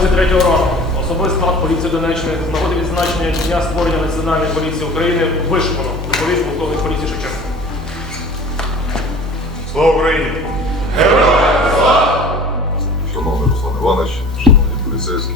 третього ранку особистий склад поліції Донеччини з нагоди відзначення Дня створення Національної поліції України вишукано доповість полковник поліції Шевченко. Слава Україні! Шановний Руслан Іванович, шановні поліцейські,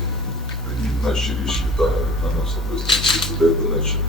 прийміть наші річні вітання від мене особисто всіх людей Донеччини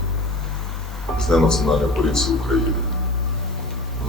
з Днем Національної поліції України.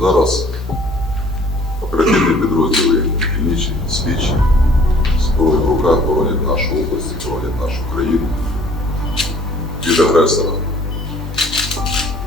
Зараз оперативні підрозділи дільничі, слідчі зброю в руках боронять нашу область, боронять нашу країну від агресора.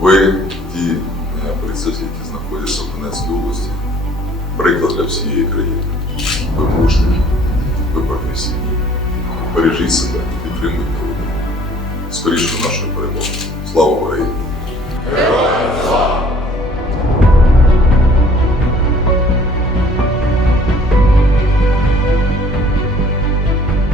Ви, ті е, поліцейські, які знаходяться в Донецькій області, приклад для всієї країни. Ви мужні, ви професійні. Бережіть себе, підтримуйте один. Скоріше нашої перемоги. Слава Україні!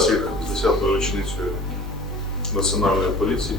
З 10-ю річницею Національної поліції,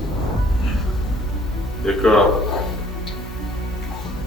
яка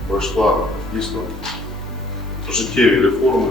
пройшла дійсно життєві реформи.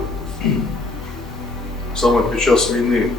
Саме під час війни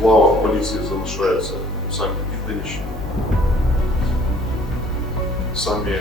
в лавах поліції залишаються самі відданіші, самі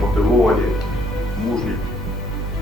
мотивовані, мужні.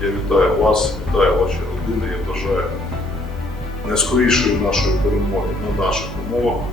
Я вітаю вас, вітаю ваші родини. Я бажаю найскорішої нашої перемоги на наших умовах,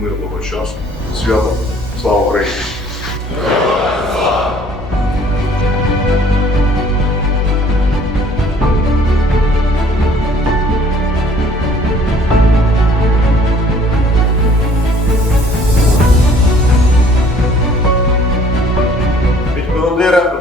мирного часу. Свято! Слава Україні!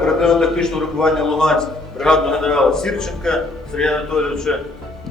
оперативно-тактичного рухування Луганськ, бригадного генерала Сірченка Сергія Анатолійовича,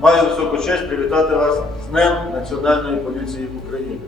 маю високу честь привітати вас з Днем Національної поліції України.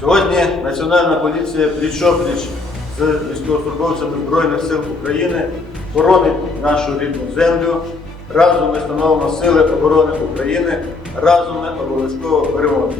Сьогодні Національна поліція пліч-опліч з військовослужбовцями Збройних сил України боронить нашу рідну землю. Разом ми становимо сили оборони України, разом ми обов'язково переможемо.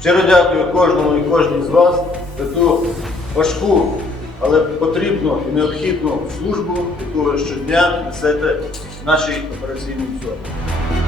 Щиро дякую кожному і кожній з вас за ту важку, але потрібну і необхідну службу, яку ви щодня несете в нашій операційній зоні.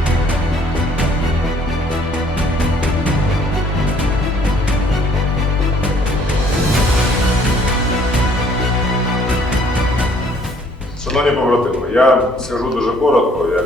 Шановні побратими, я скажу дуже коротко, як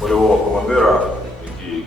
польового командира, який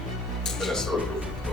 11 років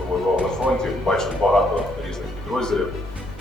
воював на фронті, бачив багато різних підрозділів,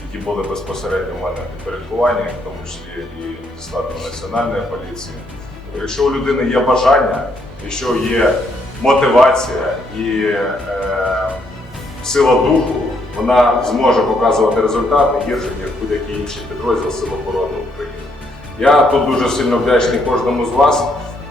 які були безпосередньо в мене підпорядкуванні, в тому числі і зі національної поліції. Якщо у людини є бажання, якщо є мотивація і е, сила духу, вона зможе показувати результати гірше, ніж будь-який інший підрозділ Сил оборони України. Я тут дуже сильно вдячний кожному з вас,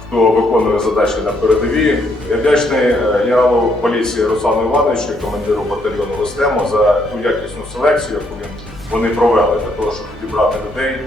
хто виконує задачі на передовій. Я вдячний е, генералу поліції Руслану Івановичу, командиру батальйону Вестему за ту якісну селекцію, яку він вони провели для того, щоб підібрати людей,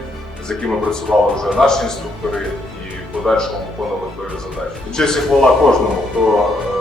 з якими працювали вже наші інструктори, і в подальшому виконували бойові задачі. Честь і хвала кожному, хто е,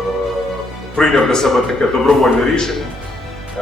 прийняв для себе таке добровольне рішення е,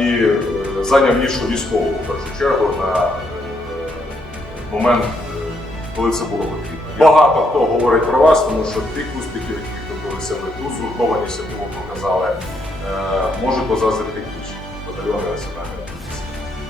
і е, зайняв нішу військову в першу чергу на е, момент, коли це було потрібно. Багато хто говорить про вас, тому що тих успіхів, яких добилися ви, ту згуртованість, яку ви показали, е, може позаздрити інші батальйони національної поліції.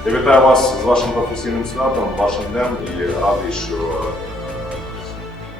Я вітаю вас з вашим професійним святом, вашим днем і радий, що е,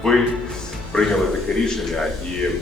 ви прийняли таке рішення і е,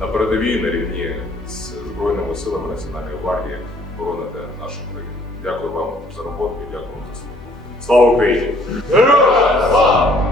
на передовій на рівні з Збройними силами Національної гвардії бороните нашу країну. Дякую вам за роботу і дякую вам за службу. Слава Україні! Героям слава!